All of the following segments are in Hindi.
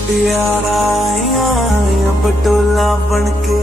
ਮੁਟਿਆਰਾ ਆਇਆ ਪਟੋਲਾ ਬਣ ਕੇ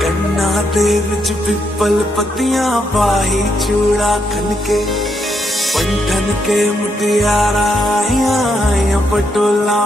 ਕੰਨਾਂ ਦੇ ਵਿੱਚ ਪਿੱਪਲ ਪੱਤੀਆਂ पंठन के पटोला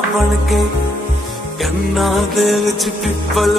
पिपल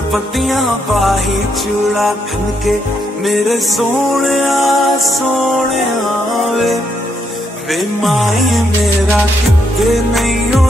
पाही चूड़ा खनके। मेरे सोने सोने वे, माए मेरा कि नहीं हो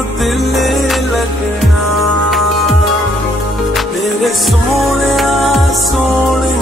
ਸੋਹਣਿਆ ਸੋਹਣਿਆ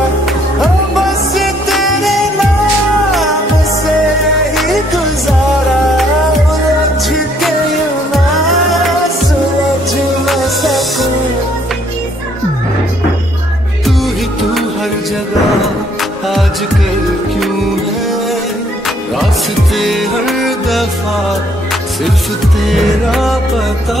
पता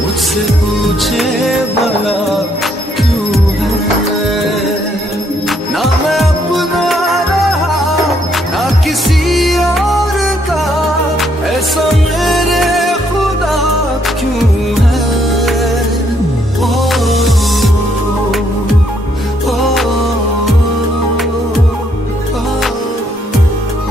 मुझसे पूछे भला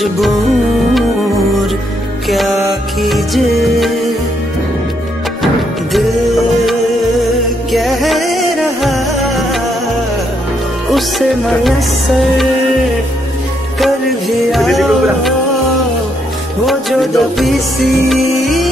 मजबूर क्या कीजिए? दिल कह रहा उसे कर भी वो जो दबी सी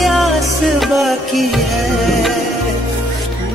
आस बाकी है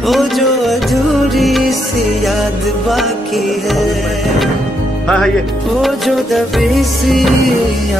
वो जो अधूरी सी याद बाकी है। हाँ हाँ ये। वो जो दबी सी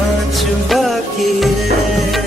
आँच बाकी है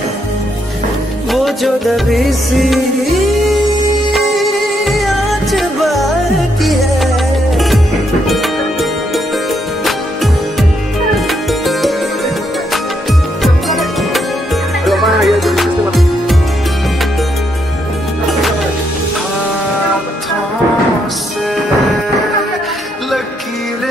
वो जो दबी सी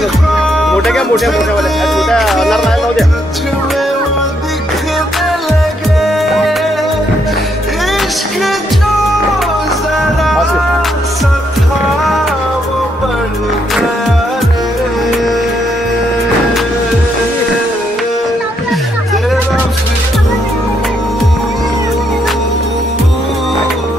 मोठे क्या मोठ्या मोठ्या वाले. छोट्या नर राहायला होत्या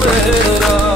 better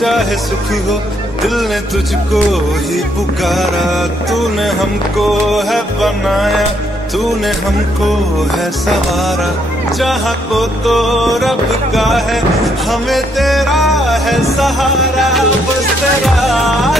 चाहे सुख हो, दिल ने तुझको ही पुकारा। तूने हमको है बनाया, तूने हमको है सवारा। जहाँ को तो रब का है, हमें तेरा है सहारा। बस तेरा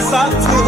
साथ हो,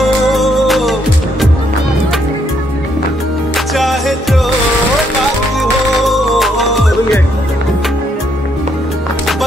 चाहे जो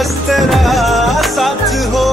बस तेरा साथ हो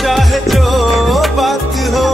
चाहे जो बात हो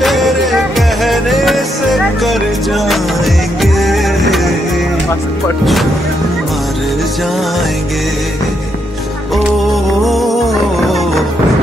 तेरे कहने से कर जाएँगे। मर जाएँगे। ओ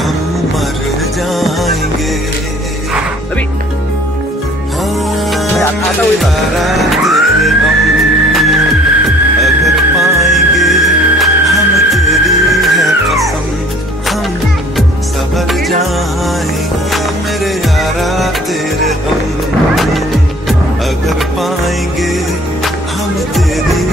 हम मर जाएँगे। अभी। हाँ,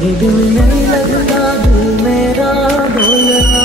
तेरे बिन नहीं लगता, दिल मेरा ढोलना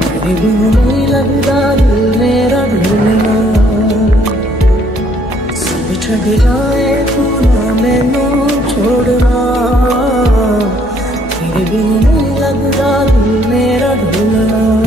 तेरे बिन नहीं लगता, दिल मेरा ढोलना सब छड़ जाए तू ना मैनू छोड़ना। तेरे बिन नहीं लगता, दिल मेरा ढोलना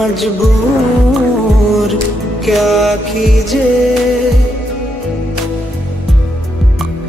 मजबूर क्या कीजे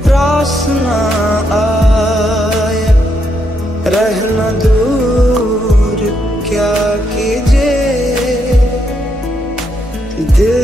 रास ना रहना दूर क्या कीजिए? दिल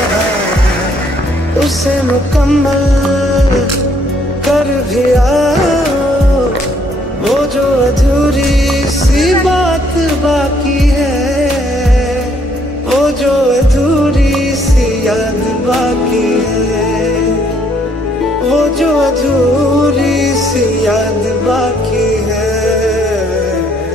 रहा उसे मुकम्मल कर दिया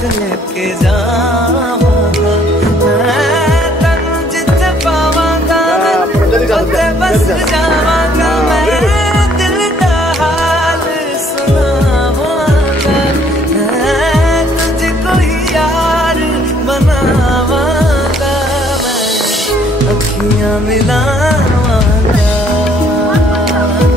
साथ लेके जाऊँगा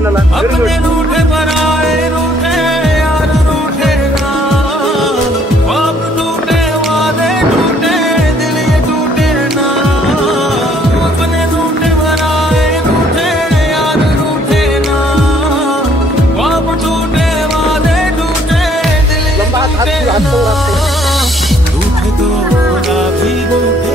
छोड़ना I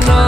No.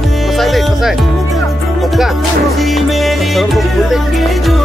我塞嘞，我塞，我不干，我走了，我不干。